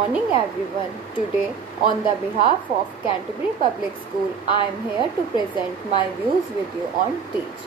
morning everyone. Today on the behalf of Canterbury Public School I am here to present my views with you on Teej.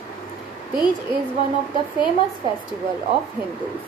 Teej is one of the famous festival of Hindus.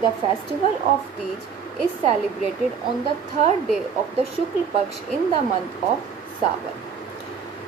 The festival of Teej is celebrated on the third day of the Shukla Paksh in the month of Sawan.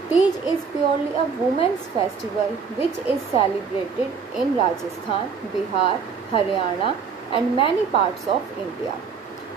Teej is purely a women's festival which is celebrated in Rajasthan, Bihar, Haryana and many parts of India.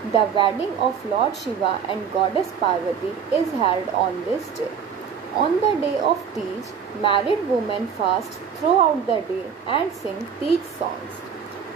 The wedding of Lord Shiva and Goddess Parvati is held on this day. On the day of Teej, married women fast throughout the day and sing Teej songs.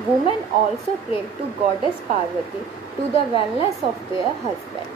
Women also pray to Goddess Parvati to the wellness of their husband.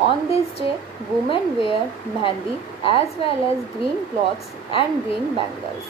On this day, women wear mehndi as well as green clothes and green bangles.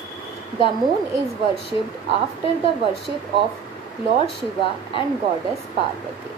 The moon is worshipped after the worship of Lord Shiva and Goddess Parvati.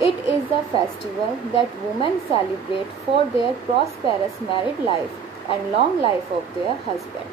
It is a festival that women celebrate for their prosperous married life and long life of their husband.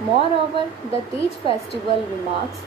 Moreover, the Teej festival remarks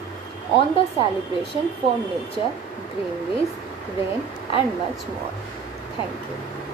on the celebration for nature, greeneries, rain and much more. Thank you.